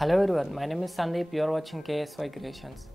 Hello everyone, my name is Sandeep, you are watching KSY Creations.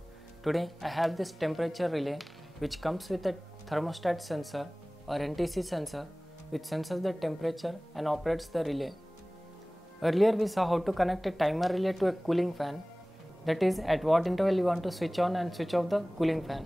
Today I have this temperature relay which comes with a thermostat sensor or NTC sensor which senses the temperature and operates the relay. Earlier we saw how to connect a timer relay to a cooling fan that is at what interval you want to switch on and switch off the cooling fan.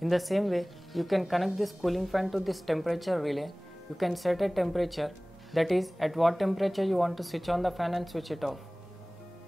In the same way you can connect this cooling fan to this temperature relay. You can set a temperature that is at what temperature you want to switch on the fan and switch it off.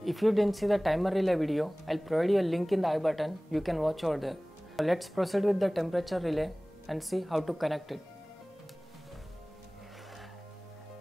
If you didn't see the timer relay video, I'll provide you a link in the i button, you can watch over there. Let's proceed with the temperature relay and see how to connect it.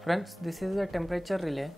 Friends, this is the temperature relay.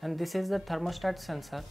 And this is the thermostat sensor.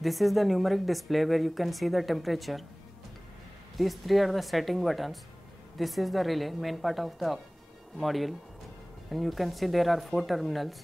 This is the numeric display where you can see the temperature. These three are the setting buttons this is the relay main part of the module. And you can see there are four terminals.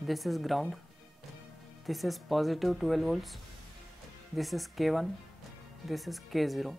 This is ground. This is positive 12 volts. This is k1 this is k0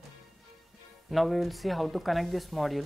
now we will see how to connect this module.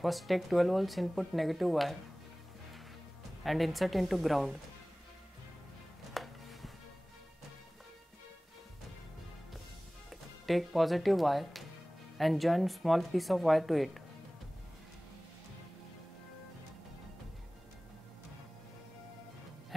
First take 12 volts input negative wire and insert into ground. Take positive wire and join small piece of wire to it.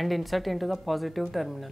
and insert into the positive terminal.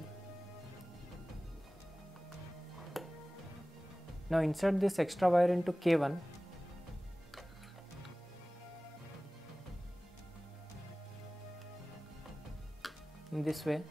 Now insert this extra wire into K1 in this way.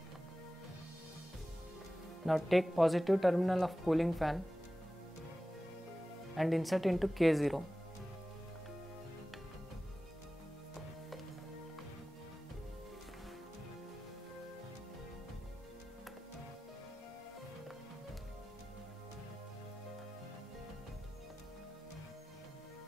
Now take positive terminal of cooling fan and insert into K0.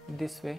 This way.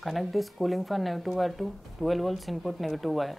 Connect this cooling fan negative wire to 12 volts input negative wire.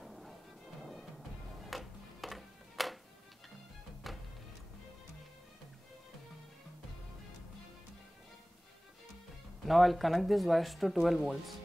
Now I'll connect these wires to 12 volts.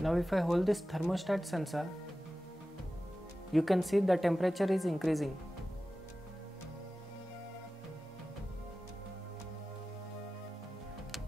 Now if I hold this thermostat sensor, you can see the temperature is increasing.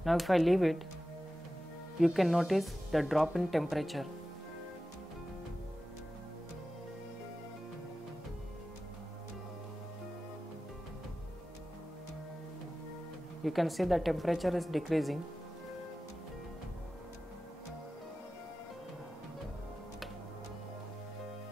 Now if I leave it, you can notice the drop in temperature. You can see the temperature is decreasing.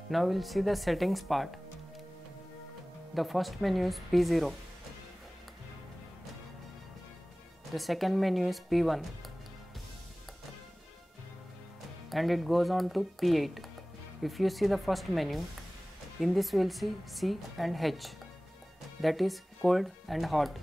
Now we'll see the settings part. The first menu is P0 the second menu is P1 and it goes on to P8 if you see the first menu in this we'll see C and H. That is cold and hot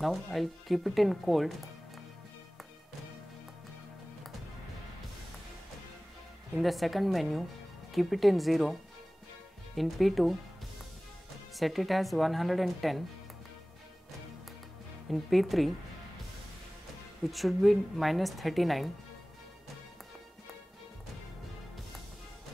now I'll keep it in cold. In the second menu keep it in 0 in P2 set it as 110 in P3 it should be minus 39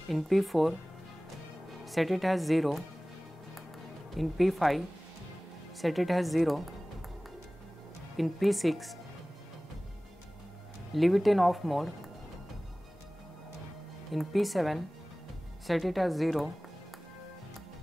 in P4 set it as 0 in P5 set it as 0 in P6 leave it in off mode in P7 set it as 0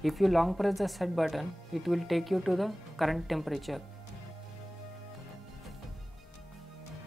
if you long press the set button it will take you to the current temperature.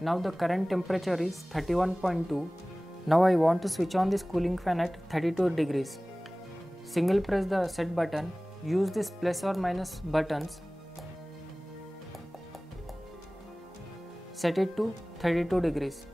Now the current temperature is 31.2 now I want to switch on this cooling fan at 32 degrees. Single press the set button use this plus or minus buttons set it to 32 degrees.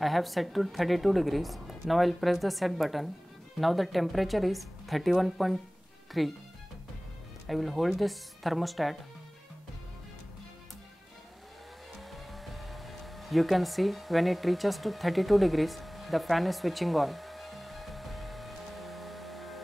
I have set to 32 degrees. Now I'll press the set button. Now the temperature is 31.3. I will hold this thermostat You can see when it reaches to 32 degrees, the fan is switching on.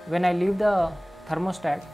When I leave the thermostat,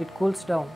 it cools down.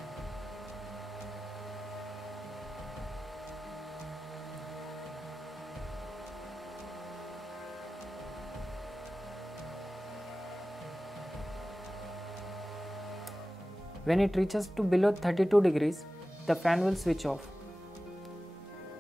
When it reaches to below 32 degrees, the fan will switch off.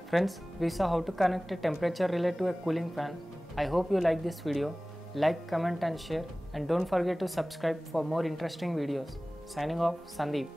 Friends, we saw how to connect a temperature relay to a cooling fan. I hope you like this video. Like, comment and share and don't forget to subscribe for more interesting videos. Signing off, Sandeep.